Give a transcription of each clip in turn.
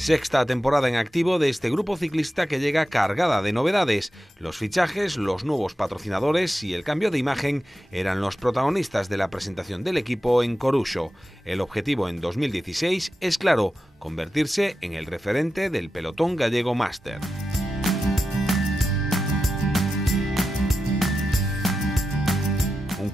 Sexta temporada en activo de este grupo ciclista que llega cargada de novedades. Los fichajes, los nuevos patrocinadores y el cambio de imagen eran los protagonistas de la presentación del equipo en Corucho. El objetivo en 2016 es claro, convertirse en el referente del pelotón gallego Master.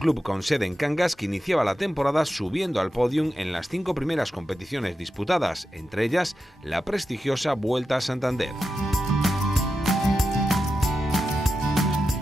Club con sede en Cangas que iniciaba la temporada subiendo al podium en las cinco primeras competiciones disputadas, entre ellas la prestigiosa Vuelta a Santander.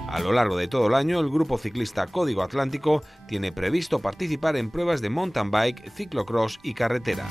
A lo largo de todo el año, el grupo ciclista Código Atlántico tiene previsto participar en pruebas de mountain bike, ciclocross y carretera.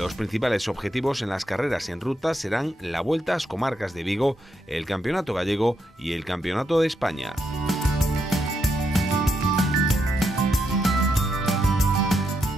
Los principales objetivos en las carreras en ruta serán la Vuelta a las Comarcas de Vigo, el Campeonato Gallego y el Campeonato de España.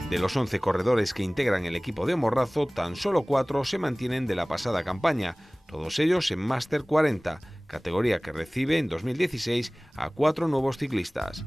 De los 11 corredores que integran el equipo de Morrazo, tan solo 4 se mantienen de la pasada campaña, todos ellos en Master 40, categoría que recibe en 2016 a cuatro nuevos ciclistas.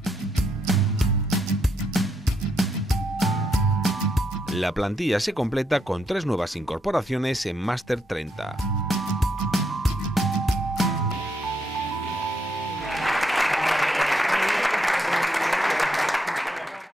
La plantilla se completa con tres nuevas incorporaciones en Master 30.